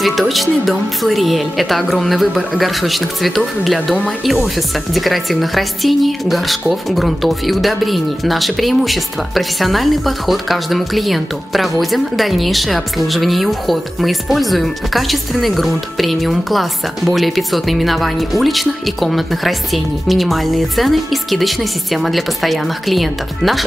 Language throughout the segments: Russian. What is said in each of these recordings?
Цветочный дом «Флориэль» – это огромный выбор горшочных цветов для дома и офиса, декоративных растений, горшков, грунтов и удобрений. Наши преимущества – профессиональный подход каждому клиенту. Проводим дальнейшее обслуживание и уход. Мы используем качественный грунт премиум-класса, более 500 наименований уличных и комнатных растений, минимальные цены и скидочная система для постоянных клиентов. Наш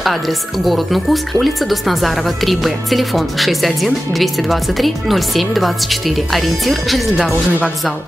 адрес – город Нукус, улица Досназарова, 3Б, телефон 61 223 07 24. Ориентир – железнодорожный вокзал.